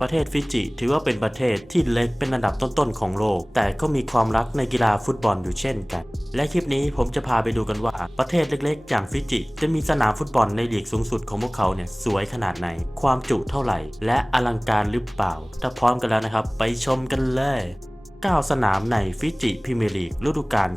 ประเทศฟิจิ ถือว่าเป็นประเทศที่เล็กเป็นอันดับต้นๆของโลก แต่ก็มีความรักในกีฬาฟุตบอลอยู่เช่นกัน และคลิปนี้ผมจะพาไปดูกันว่าประเทศเล็กๆ อย่างฟิจิ จะมีสนามฟุตบอลในลีกสูงสุดของพวกเขาเนี่ยสวยขนาดไหน ความจุเท่าไหร่ และอลังการหรือเปล่า ถ้าพร้อมกันแล้วนะครับ ไปชมกันเลย 9 สนามในฟิจิพรีเมียร์ลีกฤดูกาล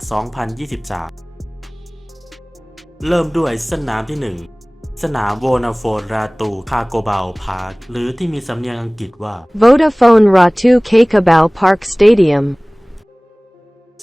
2023 เริ่มด้วยสนามที่ 1 สนามโวนาโฟนราตูคาโกเบลพาร์คหรือที่มีสำเนียงอังกฤษว่า Vodafone Ratu Kakabau Park Stadium.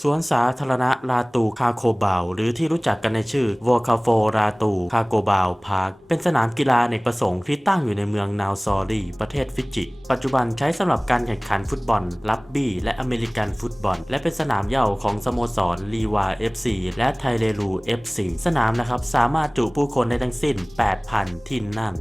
สวนสาธารณะราตูคาโคบาหรือที่รู้จักกันในชื่อวอคาโฟราตูคาโกเบาพาร์คเป็นสนามกีฬาเนกประสงค์ที่ตั้งอยู่ในเมืองนาวซอรีประเทศฟิจิ ปัจจุบันใช้สำหรับการแข่งขันฟุตบอล ลับบี้ และอเมริกันฟุตบอล และเป็นสนามเย้าของสโมสรลีวา FC และไทเรลู FC สนามนะครับสามารถจุผู้คนได้ทั้งสิ้น 8,000 ที่นั่ง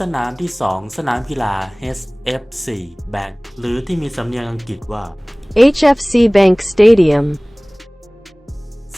สนามที่ 2 สนามกีฬา HFC Bank หรือที่มีสำเนียงอังกฤษว่า HFC Bank Stadium.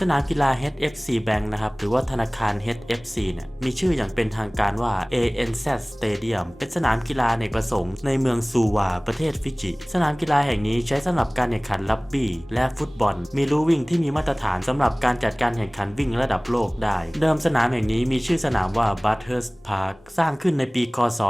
สนามกีฬา HFC Bank นะครับหรือว่าธนาคาร HFC เนี่ยมีชื่ออย่างเป็นทางการว่า ANZ Stadium เป็นสนามกีฬาในประสงค์ในเมืองซูวา ประเทศฟิจิ สนามกีฬาแห่งนี้ใช้สำหรับการแข่งขันลับบี้และฟุตบอล มีลู่วิ่งที่มีมาตรฐานสำหรับการจัดการแข่งขันวิ่งระดับโลกได้ เดิมสนามแห่งนี้มีชื่อสนามว่า Bathurst Park สร้างขึ้นในปีคศ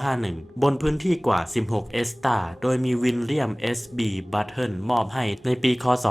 1951 บนพื้นที่กว่า 16 เอสตาโดยมีวินเลียม S.B. Button มอบให้ในปีคศ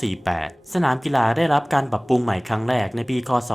1948 สนามกีฬาได้รับการปรับปรุงใหม่ครั้งแรกในปี คศ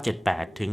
1978 ถึง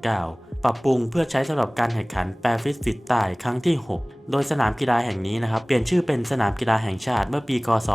1979 ปรับปรุงเพื่อใช้สำหรับการแข่งขันแปซิฟิกใต้ครั้งที่ 6 โดยสนามกีฬาแห่งนี้นะครับเปลี่ยนชื่อเป็นสนามกีฬาแห่งชาติเมื่อปี คศ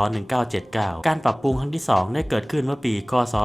1979 การปรับปรุงครั้งที่ 2 ได้เกิดขึ้นเมื่อปี คศ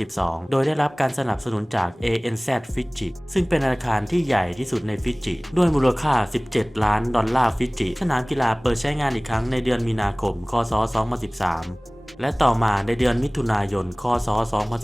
2012 โดยได้รับการสนับสนุนจาก ANZ ฟิจิซึ่งเป็นอาคารที่ใหญ่ที่สุดในฟิจิ ด้วยมูลค่า 17 ล้านดอลลาร์ฟิจิ สนามกีฬาเปิดใช้งานอีกครั้งในเดือนมีนาคม คศ 2013 และต่อมาในเดือนมิถุนายน คศ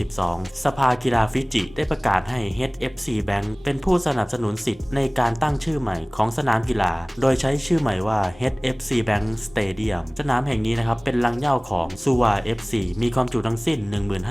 2012 สภากีฬาฟิจิ ได้ประกาศให้ HFC Bank เป็นผู้สนับสนุนสิทธิ์ในการตั้งชื่อใหม่ของสนามกีฬา โดยใช้ชื่อใหม่ว่า HFC Bank Stadium สนามแห่งนี้นะครับเป็นลังเย่าของซูวา FC มีความจุทั้งสิ้น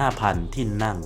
15,000 ที่นั่ง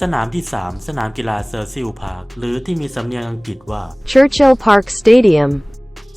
สนามที่ 3 สนามกีฬาเซอร์ซิลพาร์คหรือที่มีสำเนียงอังกฤษว่า Churchill Park Stadium.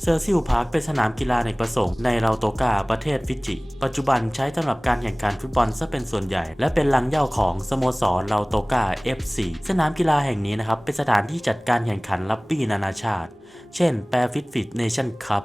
เซอร์ซิลพาร์คเป็นสนามกีฬาในประสงค์ในเราโตกาประเทศฟิจิ ปัจจุบันใช้สำหรับการแข่งขันฟุตบอลซะเป็นส่วนใหญ่ และเป็นลังเย่าของสโมสรเราโตกา FC สนามกีฬาแห่งนี้นะครับเป็นสถานที่จัดการแข่งขันลับบี้นานาชาติ เช่นแปรฟิตฟิตเนชั่นคัพ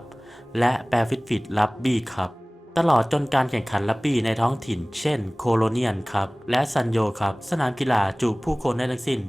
และแปรฟิตฟิตลับบี้คัพ ตลอดจนการแข่งขันลับบี้ในท้องถิ่น เช่น โคโลเนียนครับ และซันโยครับ สนามกีฬาจุผู้คนได้ทั้งสิ้น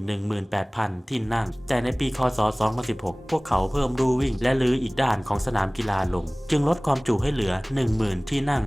18,000 ที่นั่ง แต่ในปีคศ 2016 พวกเขาเพิ่มรูวิ่ง และรื้ออีกด้านของสนามกีฬาลง จึงลดความจุให้เหลือ 10,000 ที่นั่ง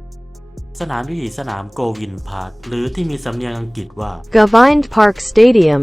สนามที่สี่สนามโกวินพาร์คหรือที่มีสำเนียงอังกฤษว่า Govind Park Stadium.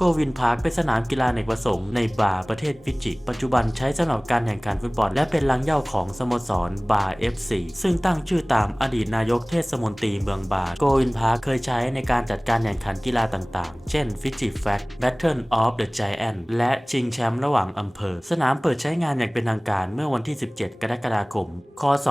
โกวินพาร์คเป็นสนามกีฬาในประสงค์ในบาประเทศฟิจิ ปัจจุบันใช้สำหรับการแข่งขันฟุตบอล และเป็นลังเย่าของสโมสรบาร์ FC ซึ่งตั้งชื่อตามอดีตนายกเทศมนตรีเมืองบาโกวินพาร์คเคยใช้ในการจัดการแข่งขันกีฬาต่างๆ เช่นฟิจิแฟต Battle of the Giant แอนและชิงแชมป์ระหว่างอำเภอ สนามเปิดใช้งานอย่างเป็นทางการเมื่อวันที่ 17 กรกฎาคม คศ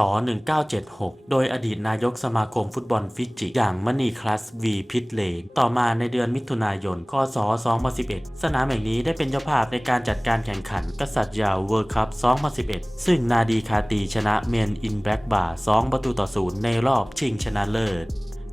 1976 โดยอดีตนายกสมาคมฟุตบอลฟิจิ อย่างมณีคลัสวีพิทเลงต่อมาในเดือนมิถุนายน คศ 2 2011 สนามแห่งนี้ได้เป็นเจ้าภาพในการจัดการแข่งขันกษัตริย์ยาวเวิร์คัพ2011 ซึ่งนาดีคาตีชนะเมนอินแบล็กบาร์2ประตูต่อศูนย์ในรอบชิงชนะเลิศ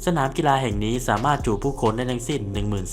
สนามกีฬาแห่งนี้สามารถจุผู้คนได้ทั้งสิ้น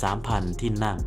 13,000 ที่นั่ง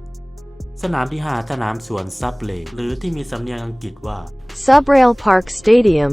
สนามที่ 5 สนามสวนซับเลหรือที่มีสำเนียงอังกฤษว่า Subrail Park Stadium.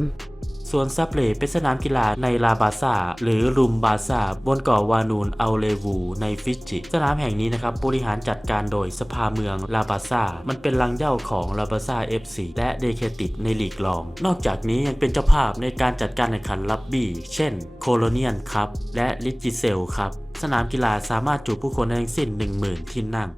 สวนซับเลเป็นสนามกีฬาในลาบาซาหรือรุมบาซาบนเกาะวานูนอัลเลวูในฟิจิ สนามแห่งนี้นะครับบริหารจัดการโดยสภาเมืองลาบาซามันเป็นลังเย่าของลาบาซา FC และเดเคติดในลีกรอง นอกจากนี้ยังเป็นเจ้าภาพในการจัดการแข่งขันลับบี้ เช่น โคโลเนียนครับและลิจิเซลครับสนามกีฬาสามารถจุผู้คนได้ทั้งสิ้น 10,000 ที่นั่ง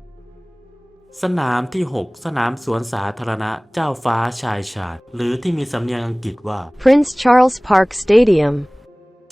สนามที่ 6 สนามสวนสาธารณะเจ้าฟ้าชายชาญหรือที่มีสำเนียงอังกฤษว่า Prince Charles Park Stadium.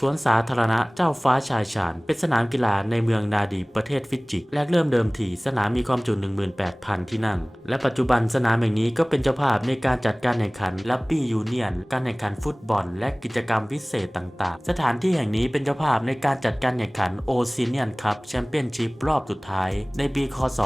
สวนสาธารณะเจ้าฟ้าชายชาญเป็นสนามกีฬาในเมืองนาดีประเทศฟิจิแรกเริ่มเดิมทีสนามมีความจุ 18,000 ที่นั่ง และปัจจุบันสนามแห่งนี้ก็เป็นเจ้าภาพในการจัดการแข่งขันลับบี้ยูเนียน การแข่งขันฟุตบอล และกิจกรรมพิเศษต่าง ๆ สถานที่แห่งนี้เป็นเจ้าภาพในการจัดการแข่งขันโอซิเนียนคัพแชมเปี้ยนชิพรอบสุดท้าย ในปีคศ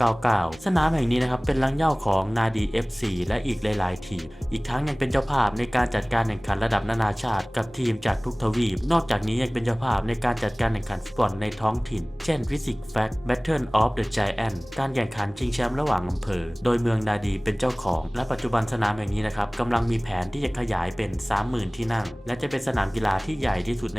1999 สนามแห่งนี้นะครับเป็นลังเย่าของนาดี FC และอีกหลาย ๆ ทีม อีกทั้งยังเป็นเจ้าภาพในการจัดการแข่งขันระดับนานาชาติกับทีมจากทุกทวีปนอกจากนี้ยังเป็นเจ้าภาพในการจัดการแข่งขันฟุตบอลในท้องถิ่น เช่น Physics Fact Battle of the Giant การแข่งขันชิงแชมป์ระหว่างอำเภอ โดยเมืองนาดีเป็นเจ้าของ และปัจจุบันสนามแห่งนี้นะครับกำลังมีแผนที่จะขยายเป็น 30,000 ที่นั่ง และจะเป็นสนามกีฬาที่ใหญ่ที่สุดใ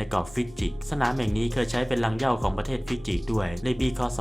นเกาะฟิจิสนามแห่งนี้เคยใช้เป็นลังเหย่าของประเทศฟิจิด้วย ในปีคศ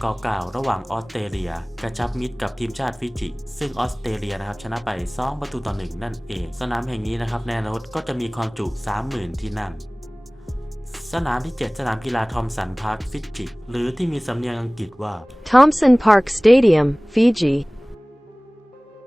1999 ระหว่างออสเตรเลีย กระชับมิตรกับทีมชาติฟิจิ ซึ่งออสเตรเลียนะครับชนะไป 2 ประตูต่อ 1 นั่นเอง สนามแห่งนี้นะครับในอนาคตก็จะมีความจุ 30,000 ที่นั่ง สนามที่ 7 สนามกีฬาทอมสันพาร์คฟิจิหรือที่มีสำเนียงอังกฤษว่า Thompson Park Stadium, Fiji.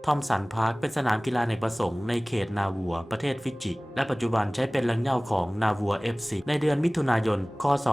ทอมสันพาร์คเป็นสนามกีฬาในประสงค์ในเขตนาวัว ประเทศฟิจิ และปัจจุบันใช้เป็นลังเหย่าของนาวัว FC ในเดือนมิถุนายน คศ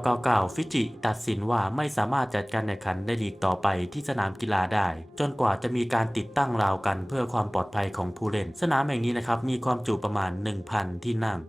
1999 ฟิจิ ตัดสินว่าไม่สามารถจัดการแข่งขันได้ลีกต่อไปที่สนามกีฬาได้ จนกว่าจะมีการติดตั้งราวกันเพื่อความปลอดภัยของผู้เล่น สนามแห่งนี้นะครับมีความจุประมาณ 1,000 ที่นั่ง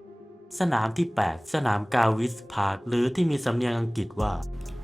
สนามที่ 8 สนามกาวิสพาร์คหรือที่มีสำเนียงอังกฤษว่า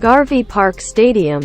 Garvey Park Stadium.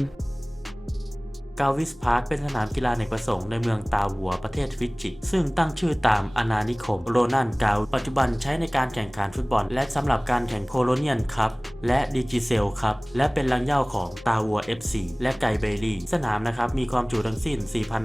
กาวิสพาร์คเป็นสนามกีฬาในประสงค์ในเมืองตาวัวประเทศฟิจิซึ่งตั้งชื่อตามอาณานิคมโรนันกาวปัจจุบันใช้ในการแข่งขันฟุตบอล และสำหรับการแข่งโคโลเนียนคัพและดิจิเซลคัพและเป็นลังเหย่าของตาวัว FC และไกเบรีสนามนะครับมีความจุทั้งสิ้น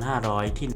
4,500 ที่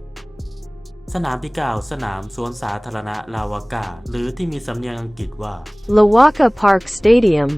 สนามที่9สนามสวนสาธารณะลาวากา หรือที่มีสำเนียงอังกฤษว่า Lawaka Park Stadium.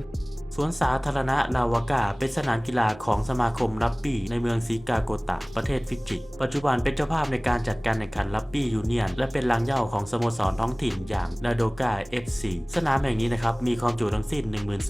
สวนสาธารณะนาวากาเป็นสนามกีฬาของสมาคมรักบี้ในเมืองซิกาโกตะ ประเทศฟิจิปัจจุบันเป็นเจ้าภาพในการจัดการแข่งขันรักบี้ยูเนียน และเป็นลังเหย่าของสโมสรท้องถิ่นอย่างนาโดกา FC สนามแห่งนี้นะครับ มีความจุทั้งสิ้น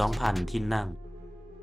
12,000 ที่นั่ง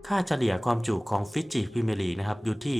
ค่าเฉลี่ยความจุของฟิจิพรีเมียร์ลีกนะครับอยู่ที่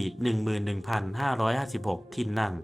11,556 ที่นั่ง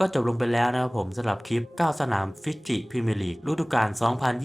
ก็จบลงไปแล้วนะครับผมสำหรับคลิป 9 สนามฟิจิพรีเมียร์ลีกฤดูกาล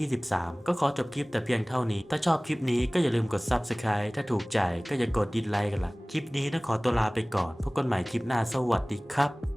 2023 ก็ขอจบคลิปแต่เพียงเท่านี้ ถ้าชอบคลิปนี้ก็อย่าลืมกด Subscribe ถ้าถูกใจก็อย่ากดดิสไลค์กันละคลิปนี้ต้องขอตัวลาไปก่อน พบกันใหม่คลิปหน้าสวัสดีครับ